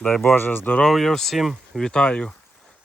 Дай Боже здоров'я всім. Вітаю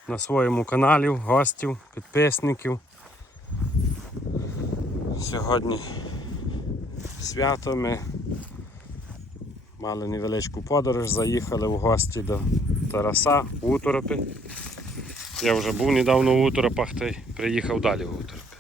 на своєму каналі, гостів, підписників. Сьогодні свято ми мали невеличку подорож, заїхали в гості до Тараса в Уторопи. Я вже був недавно в Уторопах та й приїхав далі в Уторопи.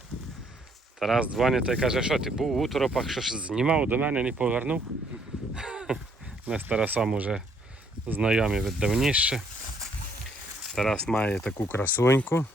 Тарас дзвонить та й каже, що ти був в Уторопах, що ж знімав до мене, не повернув. Ми з Тарасом уже знайомі від давніше. Тарас має таку красуньку.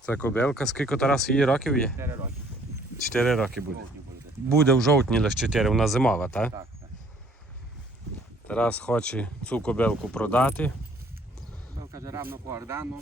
Це кобилка, скільки Тарас її років є? 4 роки. 4 роки буде. Буде. В жовтні лише 4, вона зимова, так? Так, так. Тарас хоче цю кобилку продати. Білка жеребна по Ордану,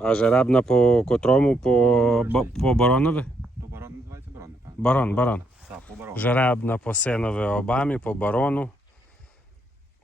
А жеребна по котрому? По, по баронові? то барон називається барон, напевно. Барон, барон. Так, по барону. Жеребна по синові Обамі, по барону.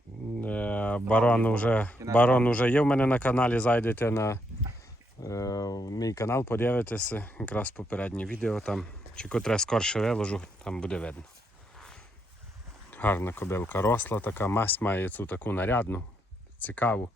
Е, Барон вже, барон вже є в мене на каналі, зайдете на е, мій канал, подивитеся якраз попереднє відео там, чи котре скорше виложу, там буде видно. Гарна кобилка росла, така масть має цю таку нарядну, цікаву.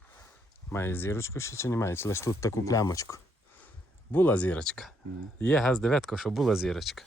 Має зірочку ще чи не має, чи лише тут таку плямочку. Була зірочка. Є газ дев'ятка, що була зірочка.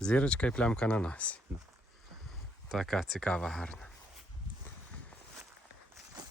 Зірочка і плямка на носі. Така цікава, гарна.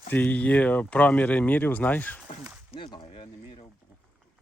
Ти її проміри мірів, знаєш? Не знаю, я не міряв,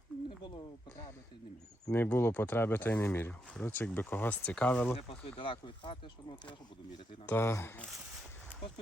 бо не було потреби, ти не міряв. Не було потреби, та й не міряв. Коротше, якби когось цікавило. Не пасуй далеко від хати, що ну, то я що буду міряти. Та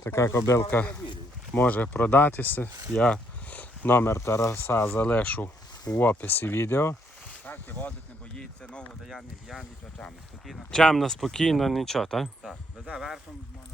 така кобилка. може продатися. Я номер Тараса залишу в описі відео. Так, і возить, не боїться, ногу дає, не б'є, нічого чамно. Спокійно. Чемно, спокійно, нічого, так? Так, везе робота.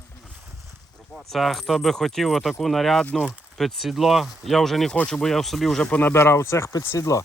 Це хто би хотів отаку нарядну під сідло. Я вже не хочу, бо я в собі вже понабирав цих під сідло.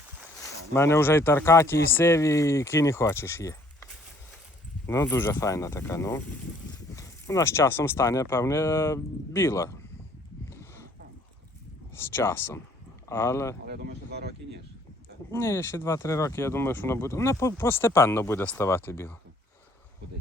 У мене вже і таркаті, і сиві, які не хочеш є. Ну, дуже файна така, ну. Вона з часом стане, певне, біла. З часом. Але. Але я думаю, що два роки ніж. Ні, ще 2-3 роки, я думаю, що вона буде. Вона постепенно буде ставати біла. Куди?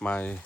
Має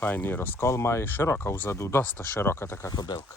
файний розкол, має широка взаду, доста широка така кобилка.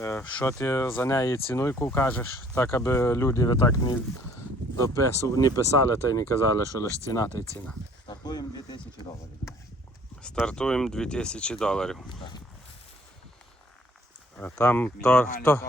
Е, Що ти за неї цінуйку кажеш, так аби люди ви так не, допису, не писали та й не казали, що лише ціна та й ціна. Стартуємо 2000 доларів. Стартуємо 2000 доларів. А там торг, торг,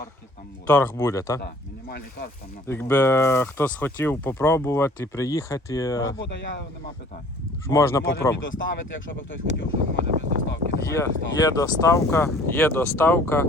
торг буде, так? Так, мінімальний торг там на Якби хтось хотів попробувати, приїхати, Ну, буде, я нема питань. ж можна Може попробувати. і доставити, якщо б хтось хотів, що може без доставки. немає Є, доставки. є доставка, є доставка,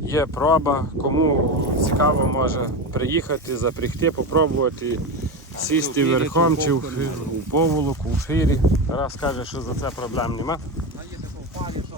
є проба. Кому цікаво може приїхати, запрягти, попробувати, сісти верхом чи в у поволоку, у фірі. Раз каже, що за це проблем нема. Що немає. Ти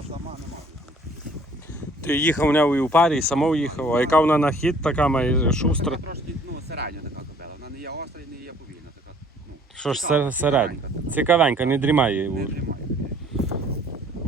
їхав і у парі, і само їхав, а яка вона на хід така має шустра. Вона трошки ну, середня така кобила. Вона не є остра і не є повільна. Така, ну, Що ж сер- середня? цікавенька не дрімає. Не У, тримає.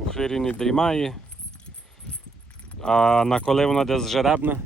у фірі не дрімає. А на коли вона десь жеребна?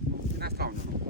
Ну, кінець травня. ну.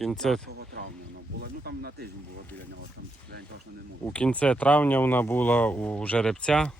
Кінець- 21 травня ну, була. Ну там на тиждень було біля нього, там день точно не можу. У кінці травня вона була у жеребця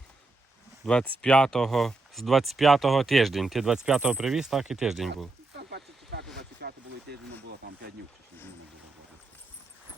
25-го, з 25-го тиждень. Ти 25-го привіз, так і тиждень був. Там 24 25 було і тиждень, було там 5 днів чи щось, ну,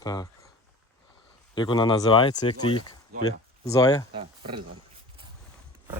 було. Так. Як вона називається? Як ти їх? Зоя. Зоя. Так, призор.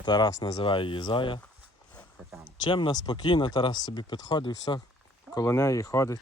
Тарас називає її Зоя. Чемна, спокійна, Тарас собі підходить, все. Коло неї ходить.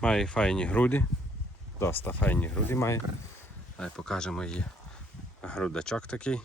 Має файні груди. Доста файні груди має. Давай покажемо її. Грудачок такий.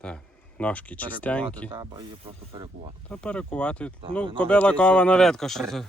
Так. Ножки чистенькі. Треба її просто перекувати. Та перекувати. Так, ну, ноги кобила чисті. кована редко, що це.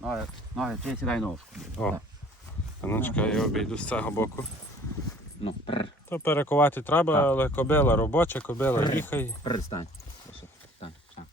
Ноги, ноги, ти сідай ножку. О. А ну чекай, я обійду з цього боку. Ну, пр, То перекувати треба, Так. але кобила робоча, кобила їхає. пр, стань. Стань, стань.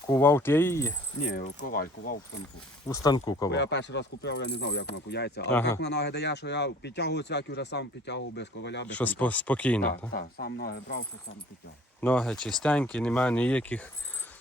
Кував ти її Ні, коваль, кував в станку. у станку Бо я ковав. перший раз купив, я не знав, як вона куяється. А Ага. як на ноги дає, що я підтягую цвяки, вже сам підтягував без коваля, без Що станка. спо- спокійно. Так, так? так, сам ноги брав, що сам підтягував. Ноги чистенькі, немає ніяких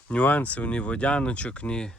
нюансів, ні водяночок, ні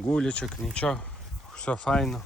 гулячок, нічого. Все файно.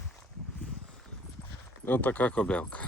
Ось така кобилка.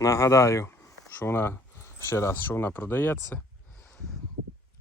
Нагадаю, що вона ще раз, що вона продається.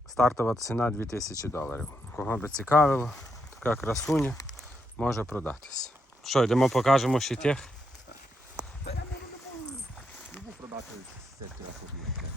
Стартова ціна 2000 доларів. Кого би цікавило, така красуня може продатися. Що, йдемо покажемо ще тих? Та я любу, любу продати з цих трьох одних.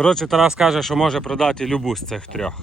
Коротше, Тарас каже, що може продати любу з цих трьох.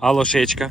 А лошичка лошечка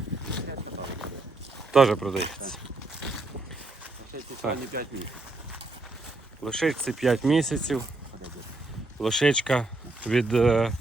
теж продається. Лошечці сьогодні 5 місяців. Лошичці 5 місяців. Лошичка від е,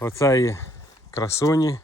оцеї красуні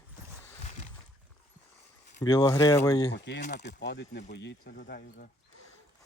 білогривої. Спокійно, підходить, не боїться людей вже.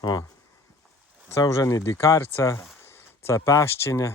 О. Це вже не дикар, це, це пещення.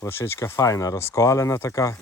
Лошичка файна, розколена така.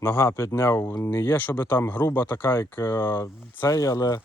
Нога під нею не є, щоб там груба така, як е, цей, але,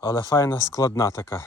але файна складна така.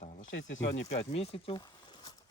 Так, лошиці сьогодні 5 місяців.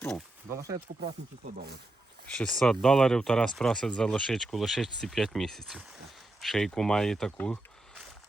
Ну, за лошечку просимо 600 доларів. 600 доларів Тарас просить за лошичку, лошичці 5 місяців. Шийку має таку,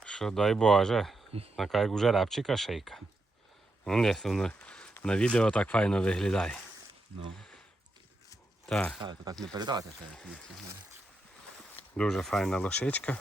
що дай Боже, така як у жеребчика шийка. Ну, десь воно на відео так файно виглядає. Ну. Так, Так, то так не передати ще. дуже файна лошичка.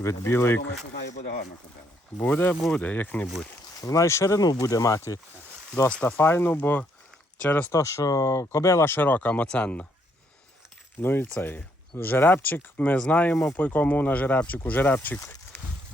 Від білої. Думаю, що з буде гарно кобила. Буде, буде, як не буде. Вона й ширину буде мати доста файну, бо через те, що кобила широка, моценна. Ну і цей. Жеребчик, ми знаємо, по якому вона жеребчику. Жеребчик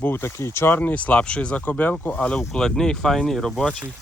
був такий чорний, слабший за кобилку, але укладний, файний, робочий.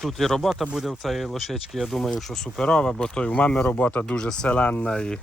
Тут і робота буде в цієї лошички, я думаю, що суперова, бо то і в мами робота дуже селенна і.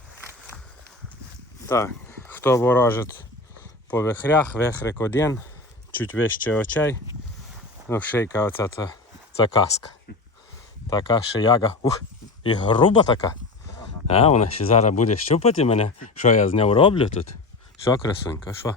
Так, хто ворожить по вихрях, вихрик один, чуть вище очей. Ну, шийка оця це, це каска. Така шияга. Ух, і груба така. А, вона ще зараз буде щупати мене. Що я з нею роблю тут? Що, красунька? Що?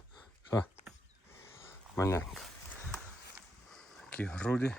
Маленька. Такі груди.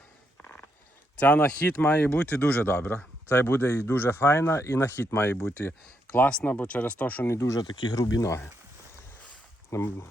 Ця на хід має бути дуже добра. Це буде і дуже файна, і на хід має бути класна, бо через те, що не дуже такі грубі ноги.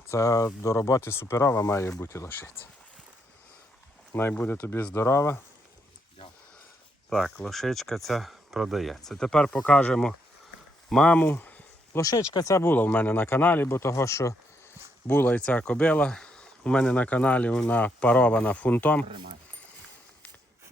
Це до роботи суперова має бути лошиця. Най буде тобі здорова. Так, лошичка ця продається. Тепер покажемо маму. Лошичка ця була у мене на каналі, бо того, що була і ця кобила у мене на каналі, вона парована фунтом.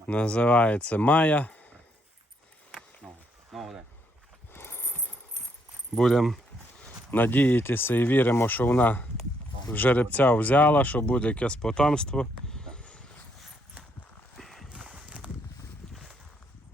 Називається Майя. Будемо надіятися і віримо, що вона жеребця взяла, що буде якесь потомство.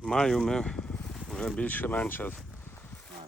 Маю ми вже більше-менше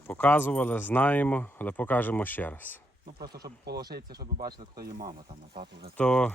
показували, знаємо, але покажемо ще раз. Ну просто щоб по лошиці, щоб ви бачили, хто її мама там, а тато вже. То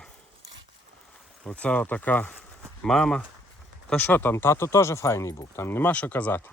оця така мама. Та що там, тато теж файний був, там нема що казати.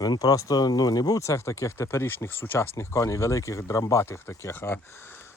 Він просто ну, не був цих таких теперішніх сучасних коней, великих драмбатих таких, а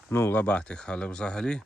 ну, лабатих, але взагалі.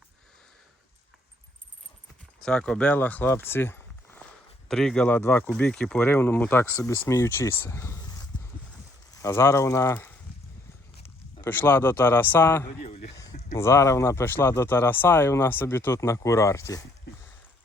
Ця кобела, хлопці, тригала два кубіки по рівному, так собі сміючися. А зараз вона пішла до Тараса. Зараз вона пішла до Тараса і вона собі тут на курорті.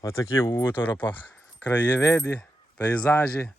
Отакі в уторопах краєвиди, пейзажі,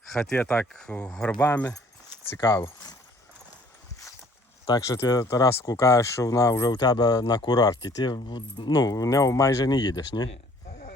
хати так горбами. Цікаво. Так що ти Тараску кажеш, що вона вже у тебе на курорті. Ти ну, в нього майже не їдеш, ні? Ні. Та я...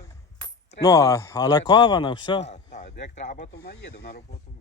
Ну, а, але кована, все. Так, так, як треба, то вона їде, вона роботу.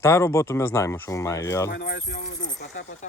Та роботу ми знаємо, що має. Але... маю що я ну, паса паса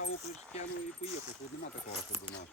кинув і поїхав, тут нема такого, щоб нашого.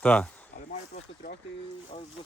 Так. Але маю просто трьох, і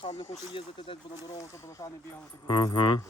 а не хочу їздити десь бо на дорогу, щоб лоша не бігали, то буде. Мгм.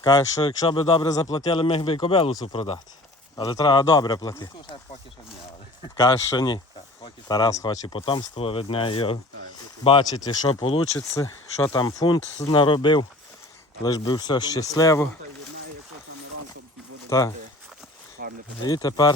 Кажеш, що якщо б добре заплатили, міг би і кобилу цю продати. Але треба добре платити. Ну, ще поки що ні, але Кажеш, що ні. так, поки що Тарас ні. хоче потомство від неї. Так, Бачити, що вийде, що там фунт наробив. Лиш би все щасливо. Так. І тепер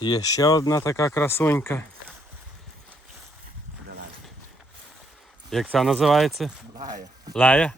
є ще одна така красунька. Як ця називається? Лає. Лея?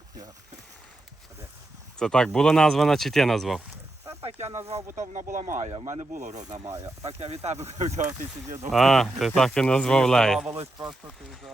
Це так було названа чи ти назвав? Та так я назвав, бо то вона була Майя. В мене було родна Майя. Так я від тебе взяв тисячі дідів. А, ти так і назвав Лея. Сподобалось просто ти вже.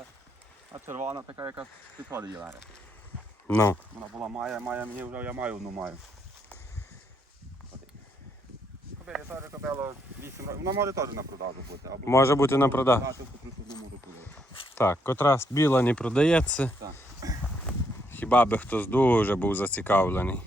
А червона така, яка підходить Єларя. Ну. Вона була Майя, Майя мені вже я маю одну Маю. Кобилі теж кобило 8 років. Вона може теж на продажу бути. Або Може бути на продажу. Так, котрас біла не продається. Так. Хіба би хтось дуже був зацікавлений.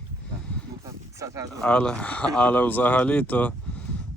Ну, це, це, це дуже Але, але взагалі то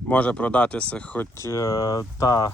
може продатися хоч е, та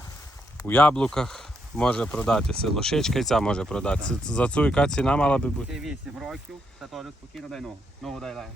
у яблуках, може продатися лошичка і ця може продатися. За цю яка ціна мала би бути? Ти 8 років, це теж спокійно дай ногу. Ногу дай дай.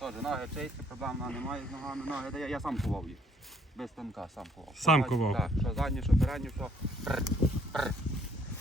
Теж ноги чисті, проблем немає з ногами. Ноги дай, я сам кував їх. Без станка сам кував. Сам Що кував? Так, що задні, що передні, що. Прр, прр.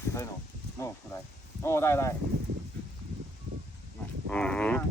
Дай ногу. Ногу дай. Ногу дай дай. Ну. Мгм.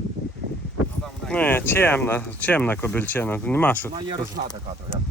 Ну, там вона Не, є. чемна, чемна кобільчина, нема що. Вона є ручна така, то я сам.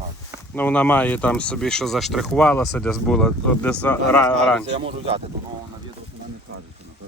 Ну вона має там собі, що заштрихувалася, десь була, от десь ра- раніше. Я можу взяти, то ногу на відео, вона не скажеться. на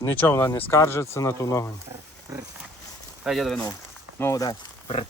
то. Нічого вона не скаржиться на ту ногу. Дай я ногу. Ногу дай. Прр.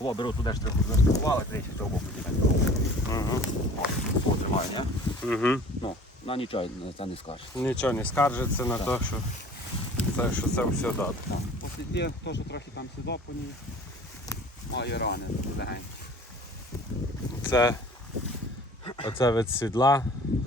О, беру туди штриху, заштрихували, тричі, того боку. Угу. О, тримає, ні? Угу. Ну, на нічого не- це не скажеш. Нічого не скаржиться на те, що це, що це все добре. То, що трохи там сідо по ній, має рани легенькі. Це оце від сідла.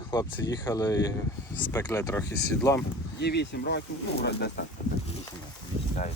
Хлопці їхали і спекли трохи сідлом. Є 8 років, ну, раз десь так, так, 8 років, 8 дай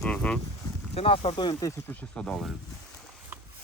точно. Угу. Ціна стартує 1600 доларів.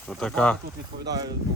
Отака, Тут відповідає, ну,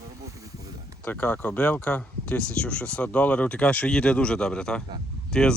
за роботу відповідає. така кобилка, 1600 доларів. Кажеш, що їде дуже добре, так? Так. Ти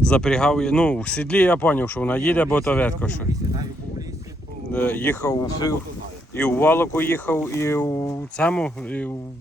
запрягав, ну, в сідлі я зрозумів, що вона їде, бо то видко, що. Е, їхав у на фі- І у Волоку їхав, і у цьому, і у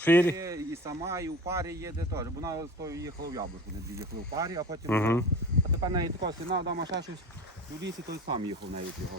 фірі. І сама, і у парі їде теж. Бо Вона з тою їхала в яблуку, не дві їхали в парі, а потім. Угу. А тепер неї така сина, вдома ще щось у лісі, той сам їхав нею його.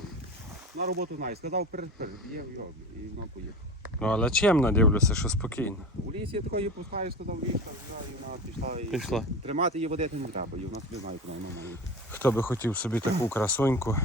На роботу знає. Сказав перед перед, є в його, і вона поїхала. Ну але чим дивлюся, що спокійно. У лісі такої пускаю, сказав, ліс, так і вона пішла. І... Пішла. Тримати її водити не треба, і вона собі знає, куди вона має. йти. Хто би хотів собі таку красуньку,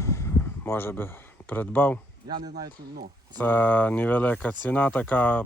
може би придбав. Я не знаю, чи, ну. Це невелика ціна така.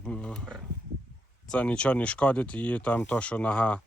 Це нічого не шкодить її там то, що нога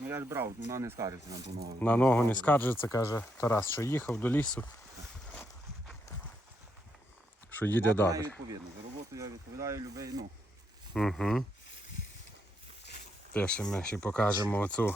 Ну я ж брав, вона не скаржиться на ту ногу. на ногу не скаржиться, каже Тарас, що їхав до лісу. Що їде Я відповідно. За роботу я відповідаю любий, ну. Угу. Те ще ми ще покажемо оцю.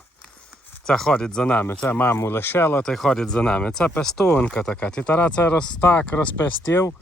Це ходить за нами. Це маму лишила, та й ходить за нами. Це пестунка така. Ти тара це роз, так розпестив.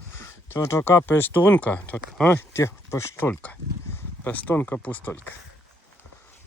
Це така пестунка. Так, ой, ті, пестулька. Пестунка пустулька.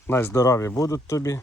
Най здорові будуть тобі.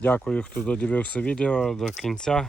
Дякую, хто додивився відео до кінця.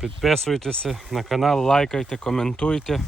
Підписуйтеся на канал, лайкайте, коментуйте.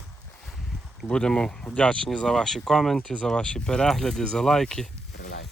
Будемо вдячні за ваші коменти, за ваші перегляди, за лайки.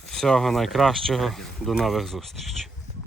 Всього найкращого. До нових зустрічей.